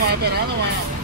one, I bet other one.